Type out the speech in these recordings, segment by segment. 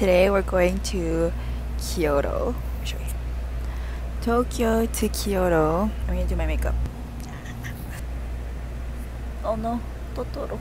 Today we're going to Kyoto. Let me show you. Tokyo to Kyoto. I'm gonna do my makeup. Oh no, Totoro.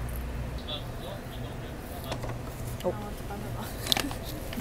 Oh.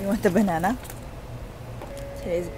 You want the banana? Today's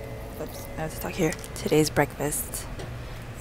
oops, I have to talk here. Today's breakfast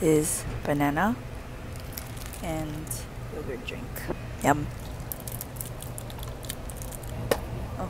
is banana and yogurt drink. Yum. Oh,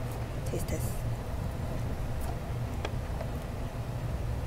taste.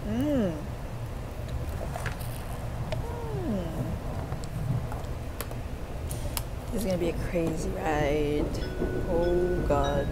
Mmm. Mmm. This is gonna be a crazy ride. Oh god.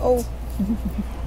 Oh.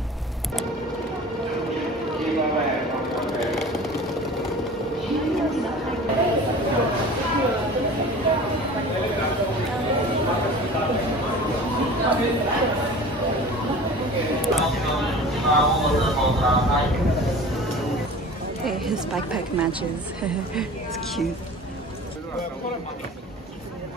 Hey, his backpack matches. it's cute.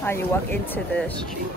How you walk into the street.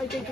You say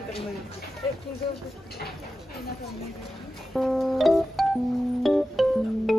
40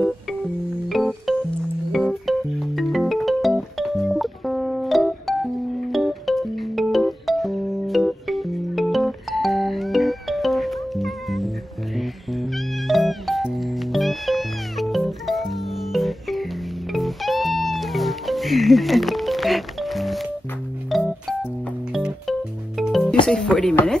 minutes?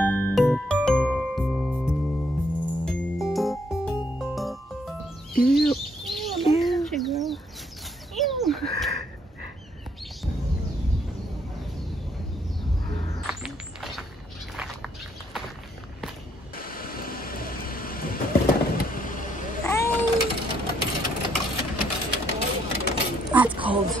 That's cold.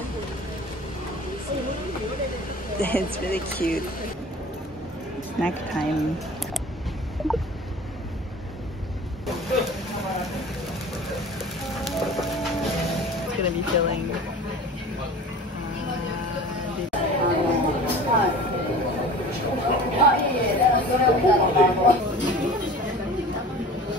It's really cute. Snack time.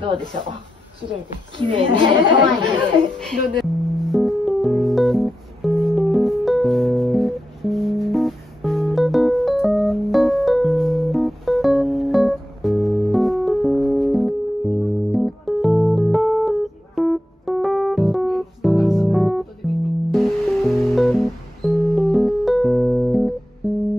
どうでしょう？綺麗です。綺麗ね。可愛い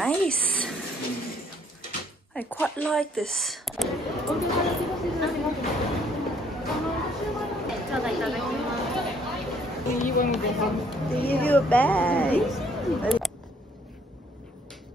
nice. I quite like this. They give you a bag.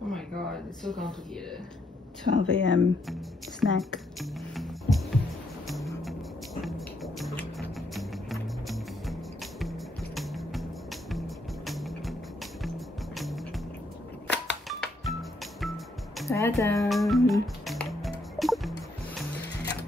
Oh my god, it's so complicated. 12 a.m. snack.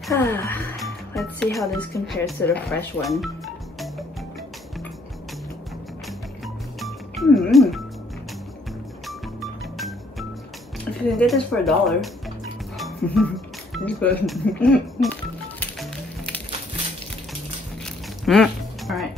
Ah, let's see how this compares to the fresh one. Hmm. If you can get this for a dollar. it's good. Mm. Alright.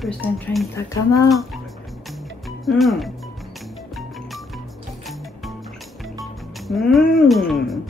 First time trying takama. Mmm. Mmm.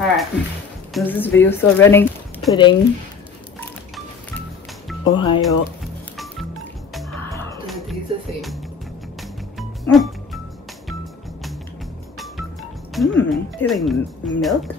Alright. Is this video still running? Pudding. Ohio. Does it taste the same? Mm. Mmm. Tastes like milk.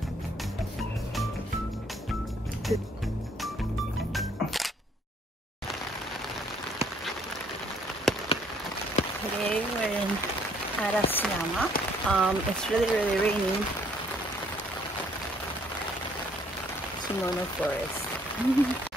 Today we're in Arashiyama. Um, it's really, really rainy. Kimono Forest.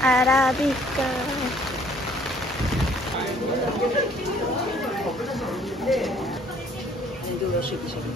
Arabica. And do a little shaky shaky.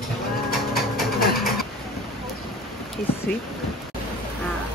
He's sweet. Ah.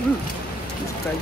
Mm, it's good.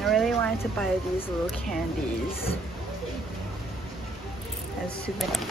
I really wanted to buy these little candies as souvenirs.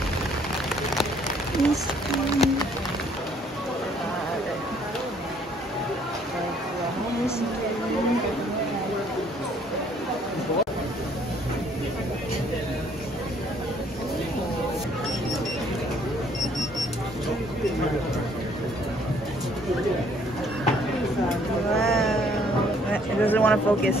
Focus.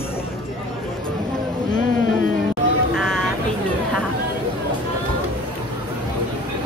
Mmm. Ah, baby.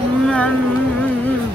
Mmm.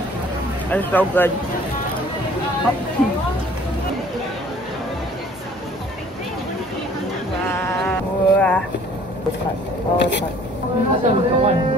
It's so good. Wow. It's. Oh, it's hot.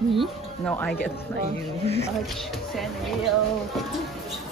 Me? No, I get not you. Touch Sanrio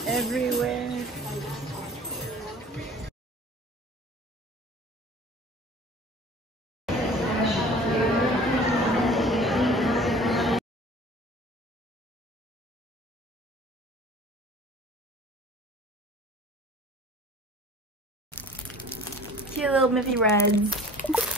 everywhere. Little Miffy Reds.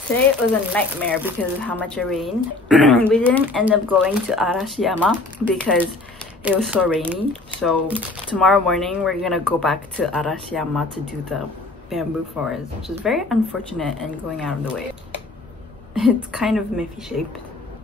Today it was a nightmare because of how much it rained. we didn't end up going to Arashiyama because it was so rainy. So tomorrow morning we're gonna go back to Arashiyama to do the bamboo forest, which is very unfortunate and going out of the way. It's kind of Miffy shaped.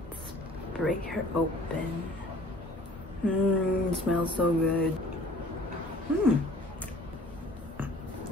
Let's break her open. Mmm, smells so good. Mmm.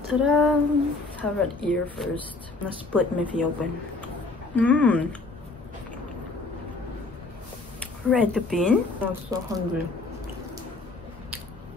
Ta-da! Have an ear first. I'm gonna split Miffy open. Mmm. Red bean. I'm so hungry.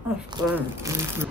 That's good. Mm-hmm.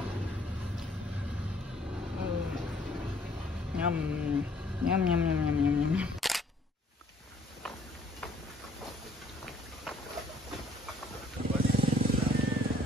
Yum. Yum, yum, yum, yum, yum, yum.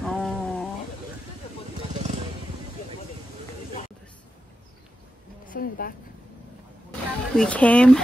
Oh. Sun's back. We came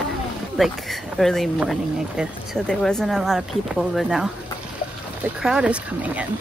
like early morning, I guess, so there wasn't a lot of people, but now the crowd is coming in.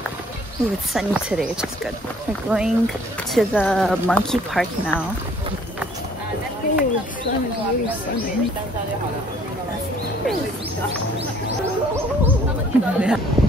Ooh, it's sunny today, which is good. We're going to the monkey park now.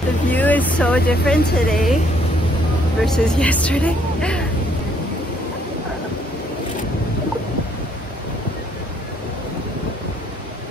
The view is so different today versus yesterday.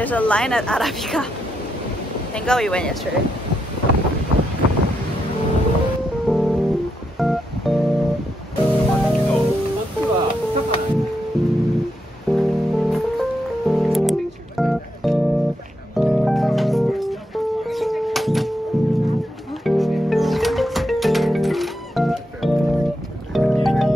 There's a line at Arabica. Thank God we went yesterday.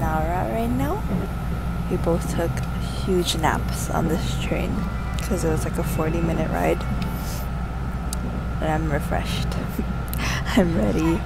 Nara right now. We both took huge naps on this train because it was like a 40 minute ride. And I'm refreshed. I'm ready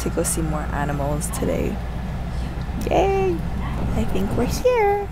to go see more animals today. Yay! I think we're here.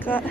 か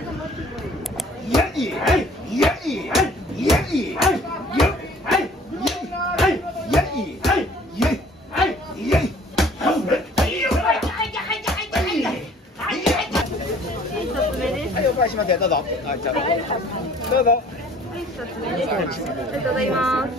はい、しますよ。どうぞ。はい、ちゃどうぞ。はい、一つ目でい。ありがとうございます。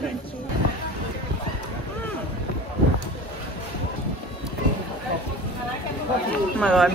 うん、まあ、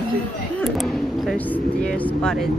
deer spotted.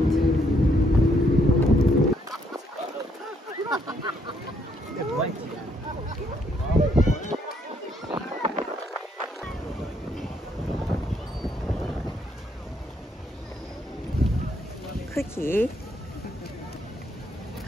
Cookie.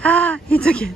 Ah, he took it.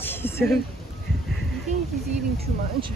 He's so I think he's eating too much.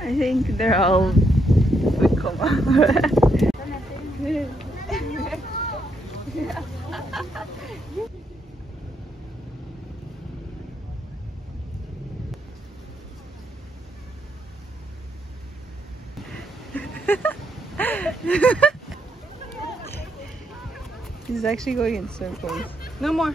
I think they're all with coma. He's actually going in circles. No more.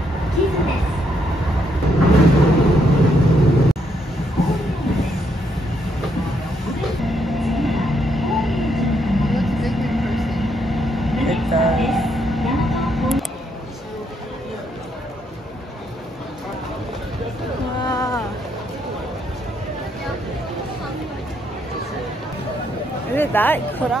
That Kura?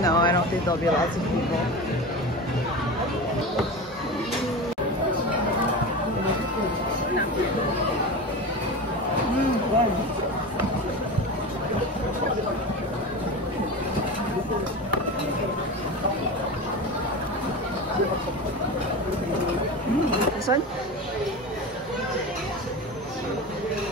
No, I don't think there'll be lots of people.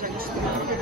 That? And I was like,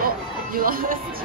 oh, you lost.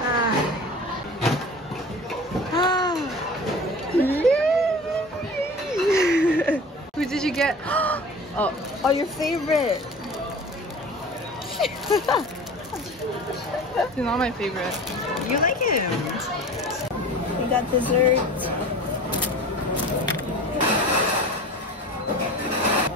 Ah. Ah. Who did you get? Oh, oh, your favorite. He's not my favorite. You like him. We got dessert.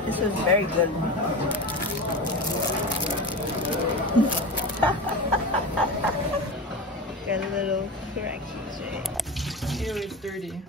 This was very good. got a little corrections right. Ew, it's dirty.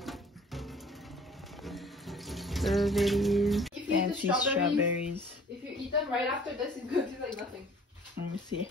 Strawberries. If you eat Fancy strawberries- strawberries. If you eat them right after this, it's going to taste like nothing. Let me see.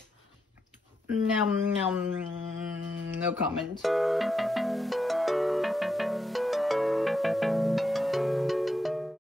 Nom nom. No comment.